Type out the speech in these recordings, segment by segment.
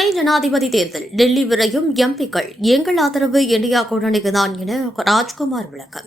துணை ஜனாதிபதி தேர்தல் டெல்லி விரையும் எம்பிக்கள் எங்கள் ஆதரவு இந்தியா கூட்டணிக்கு தான் என ராஜ்குமார் விளக்கம்.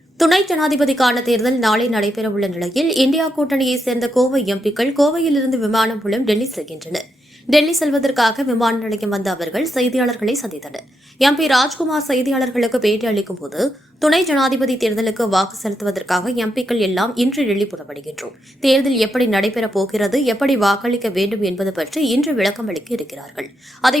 துணை ஜனாதிபதிக்கான தேர்தல் நாளை நடைபெறவுள்ள நிலையில் இந்தியா கூட்டணியைச் சேர்ந்த கோவை எம்பிக்கள் கோவையிலிருந்து விமானம் மூலம் டெல்லி செல்கின்றனர். டெல்லி செல்வதற்காக விமான நிலையம் வந்த அவர்கள் செய்தியாளர்களை சந்தித்தனர். எம்பி ராஜ்குமார் செய்தியாளர்களுக்கு பேட்டி அளிக்கும் போது துணை ஜனாதிபதி தேர்தலுக்கு வாக்கு செலுத்துவதற்காக எம்பிக்கள் எல்லாம் இன்று டெல்லி புறப்படுகின்றோம் தேர்தல் எப்படி நடைபெறப் போகிறது எப்படி வாக்களிக்க வேண்டும் என்பது பற்றி இன்று விளக்கம் அளிக்க இருக்கிறார்கள். அதை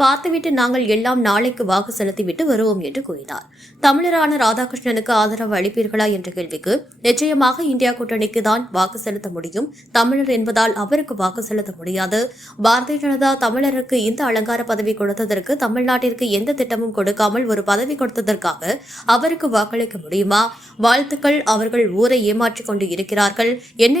பார்த்துவிட்டு நாங்கள் எல்லாம் நாளைக்கு வாக்கு செலுத்திவிட்டு வருவோம் என்று கூறினார். தமிழரான ராதாகிருஷ்ணனுக்கு ஆதரவு அளிப்பீர்களா என்ற கேள்விக்கு நிச்சயமாக இந்தியா கூட்டணிக்கு தான் வாக்கு செலுத்த முடியும். தமிழர் என்பதால் அவருக்கு வாக்கு செலுத்த முடியாது. பாரதிய ஜனதா தமிழருக்கு இந்த அலங்கார பதவி கொடுத்ததற்கு தமிழ்நாட்டிற்கு எந்த திட்டமும் கொடுக்காமல் ஒரு பதவி கொடுத்ததற்காக அவருக்கு வாக்களி வாக்களிக்க முடியுமா? வாழ்த்துக்கள். அவர்கள் ஊரை ஏமாற்றிக் கொண்டு இருக்கிறார்கள். என்ன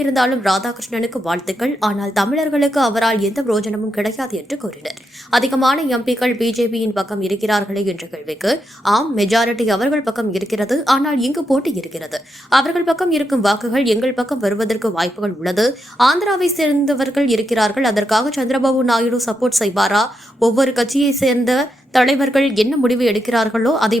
இருந்தாலும் ராதாகிருஷ்ணனுக்கு வாழ்த்துக்கள். ஆனால் தமிழர்களுக்கு அவரால் எந்த பிரோஜனமும் கிடையாது என்று கூறினர். அதிகமான எம்பிக்கள் பிஜேபியின் பக்கம் இருக்கிறார்களே என்ற கேள்விக்கு ஆம் மெஜாரிட்டி அவர்கள் பக்கம் இருக்கிறது. ஆனால் இங்கு போட்டி இருக்கிறது. அவர்கள் பக்கம் இருக்கும் வாக்குகள் எங்கள் பக்கம் வருவதற்கு வாய்ப்புகள் உள்ளது. ஆந்திராவை சேர்ந்தவர்கள் இருக்கிறார்கள். அதற்காக சந்திரபாபு நாயுடு சப்போர்ட் செய்வாரா? ஒவ்வொரு கட்சியை சேர்ந்த தலைவர்கள் என்ன முடிவு எடுக்கிறார்களோ அதை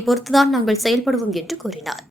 பொறுத்துதான் நாங்கள் செயல்படுவோம் என்று கூறினார்.